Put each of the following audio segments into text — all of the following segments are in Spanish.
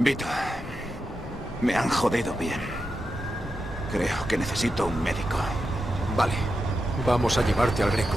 Vito, me han jodido bien. Creo que necesito un médico. Vale, vamos a llevarte al Greco.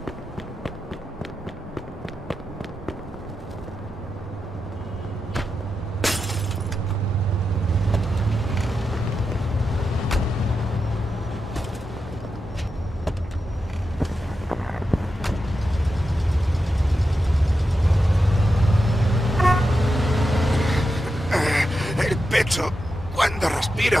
El pecho, cuando respiro.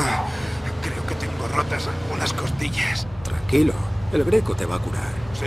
Creo que tengo rotas algunas costillas. Tranquilo, el Greco te va a curar. Sí.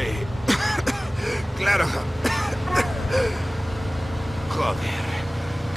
claro. Joder.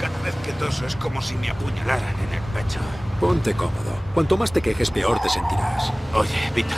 Cada vez que toso es como si me apuñalaran en el pecho. Ponte cómodo. Cuanto más te quejes, peor te sentirás. Oye, Vito.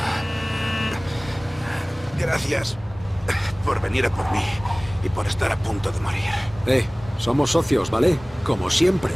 Gracias por venir a por mí y por estar a punto de morir. Eh, somos socios, ¿vale? Como siempre.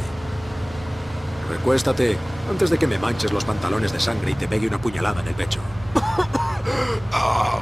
Recuéstate antes de que me manches los pantalones de sangre y te pegue una puñalada en el pecho. Oh,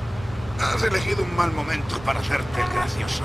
has elegido un mal momento para hacerte el gracioso.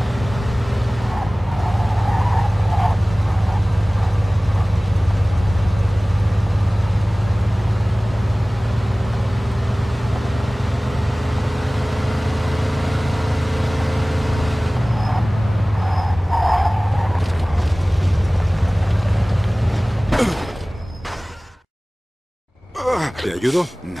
¿Te ayudo? No.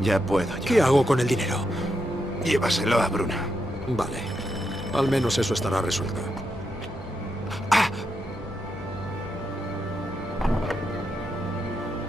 Ya puedo yo. ¿Qué hago con el dinero? Llévaselo a Bruno. Vale. Al menos eso estará resuelto.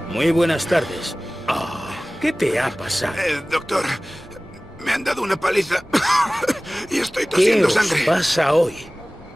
Muy buenas tardes. Ah, ¿Qué te ha pasado? Eh, doctor, me han dado una paliza y estoy ¿Qué tosiendo os sangre. pasa hoy?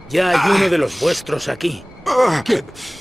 Ya hay uno de los vuestros aquí. Ah,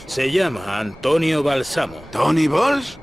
Se llama Antonio Balsamo. ¿Tony Balls?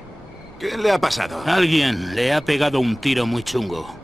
¿Qué le ha pasado? Alguien le ha pegado un tiro muy chungo.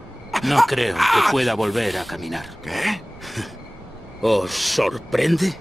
No creo que pueda volver a caminar. ¿Qué? ¿Os sorprende?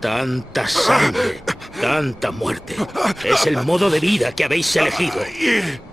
Tanta sangre, tanta muerte. Es el modo de vida que habéis elegido.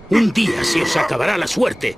Un día se os acabará la suerte.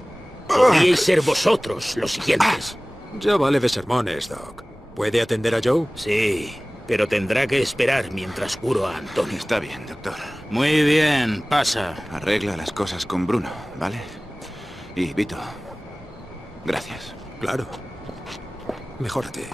Podríais ser vosotros los siguientes. Ya vale de sermones, Doc. ¿Puede atender a Joe? Sí, pero tendrá que esperar mientras curo a Antonio. Está bien, doctor. Muy bien, pasa. Arregla las cosas con Bruno, ¿vale? Y Vito, gracias. Claro. Mejórate.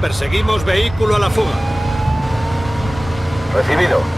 Perseguimos vehículo a la fuga. Recibido.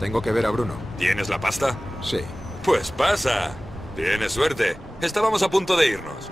Tengo que ver a Bruno. ¿Tienes la pasta? Sí. Pues pasa. Tienes suerte. Estábamos a punto de irnos.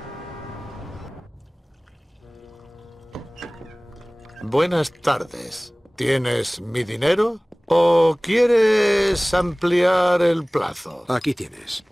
Buenas tardes. ¿Tienes mi dinero? ¿O quieres ampliar el plazo? Aquí tienes.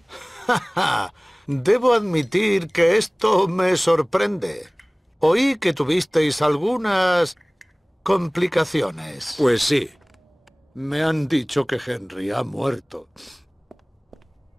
Debo admitir que esto me sorprende. Oí que tuvisteis algunas complicaciones. Pues sí. Me han dicho que Henry ha muerto.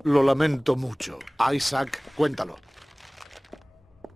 Lo lamento mucho. Isaac, cuéntalo.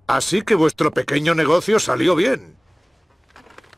Así que vuestro pequeño negocio salió bien.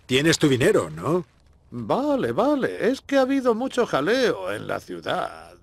Tienes tu dinero, ¿no? Vale, vale. Es que ha habido mucho jaleo en la ciudad.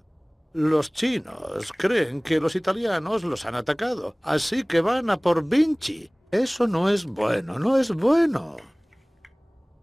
Los chinos creen que los italianos los han atacado, así que van a por Vinci. Eso no es bueno, no es bueno.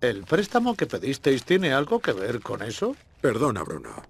¿El préstamo que pedisteis tiene algo que ver con eso? Perdona, Bruno.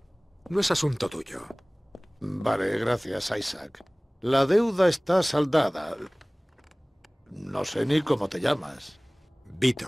No es asunto tuyo. Vale, gracias, Isaac. La deuda está saldada. No sé ni cómo te llamas. Vito.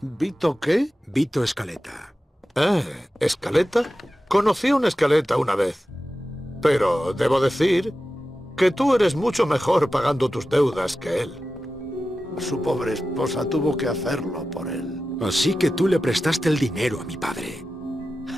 ¿Vito qué? Vito Escaleta. Eh, ¿escaleta? Conocí una escaleta una vez. Pero debo decir que tú eres mucho mejor pagando tus deudas que él. Su pobre esposa tuvo que hacerlo por él. Así que tú le prestaste el dinero a mi padre.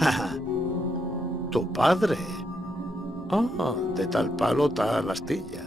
¿Tu padre? Ah, de tal palo tal astilla.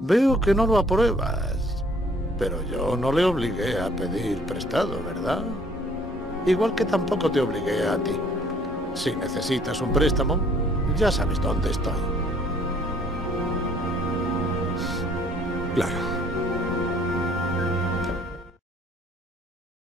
Veo que no lo apruebas. Pero yo no le obligué a pedir prestado, ¿verdad? Igual que tampoco te obligué a ti. Si necesitas un préstamo, ya sabes dónde estoy. Claro.